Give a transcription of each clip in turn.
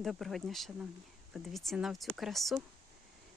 Доброго дня, шановні. Подивіться на цю красу.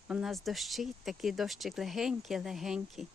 У нас дощить, такий дощик легенький, легенький.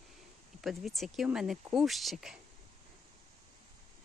І подивіться, який у мене кущик.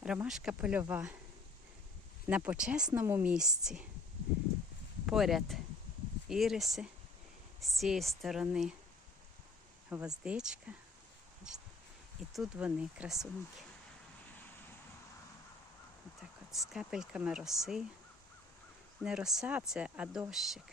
Ромашка польова. На почесному місці. Поряд іриси, з цієї сторони гвоздичка. І тут вони красуньки. Отак от з капельками роси. Не роса це, а дощик.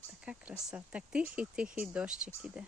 Така краса. Так тихий-тихий дощик іде.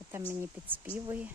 І там мені підспівує.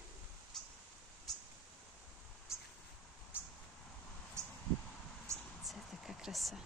Це така краса.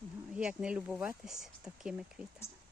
Ну, як не любуватись такими квітами.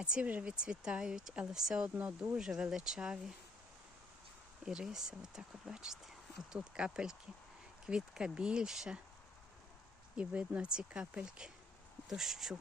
А ці вже відцвітають, але все одно дуже величаві. І риси, отак от бачите, отут капельки, квітка більша, і видно ці капельки дощу.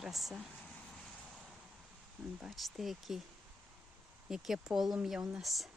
Краса. Бачите, який, яке полум'я у нас.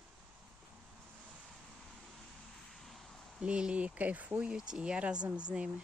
Лілії кайфують, і я разом з ними.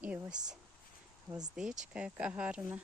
І ось гвоздичка, яка гарна.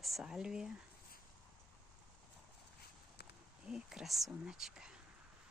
Сальвія. І красунечка.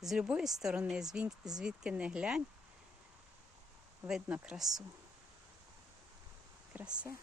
З любої сторони, звідки не глянь, видно красу. Краса.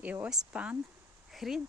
І ось пан хрін.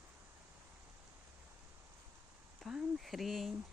Пан хрінь.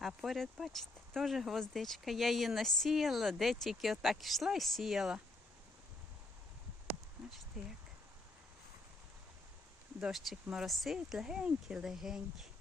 А поряд, бачите, теж гвоздичка. Я її насіяла, де тільки отак йшла і сіяла. Бачите, як дощик моросить, легенький, легенький.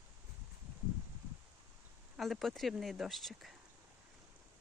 Але потрібний дощик.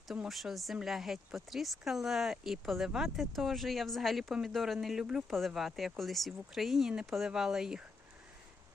Тому що земля геть потріскала і поливати теж. Я взагалі помідори не люблю поливати. Я колись і в Україні не поливала їх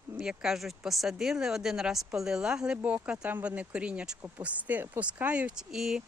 як кажуть, посадили, один раз полила глибоко, там вони коріннячко пускають і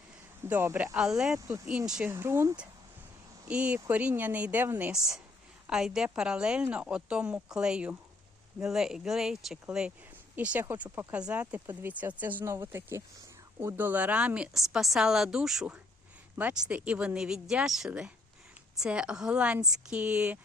добре. Але тут інший ґрунт, і коріння не йде вниз, а йде паралельно отому клею. Глей, глей чи клей. І ще хочу показати, подивіться, оце знову таки у доларамі спасала душу. Бачите, і вони віддячили. Це голландські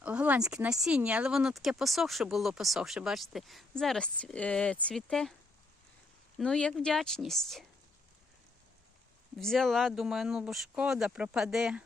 голландське насіння, але воно таке посохше було посохше, бачите, зараз е, цвіте. Ну, як вдячність. Взяла, думаю, ну бо шкода, пропаде.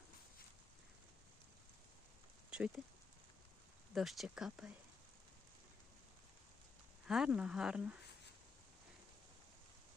Чуєте? Дощик капає. Гарно, гарно.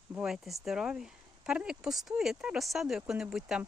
Бувайте здорові. Парник пустує, та розсаду яку-небудь там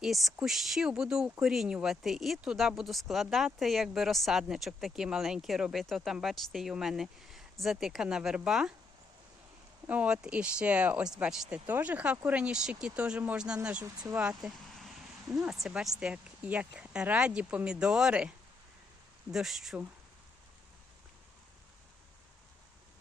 із кущів буду укорінювати і туди буду складати, якби розсадничок такий маленький робити. О, там, бачите, і у мене затикана верба. От, і ще, ось, бачите, теж хакураніщики теж можна наживцювати. Ну, а це бачите, як, як раді помідори дощу.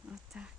Отак.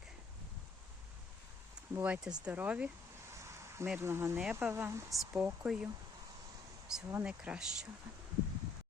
Бувайте здорові, мирного неба вам, спокою, всього найкращого.